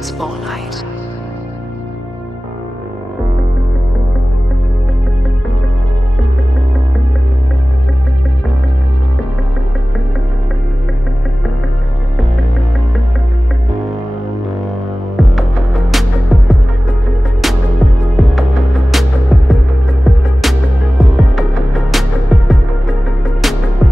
Spotlight.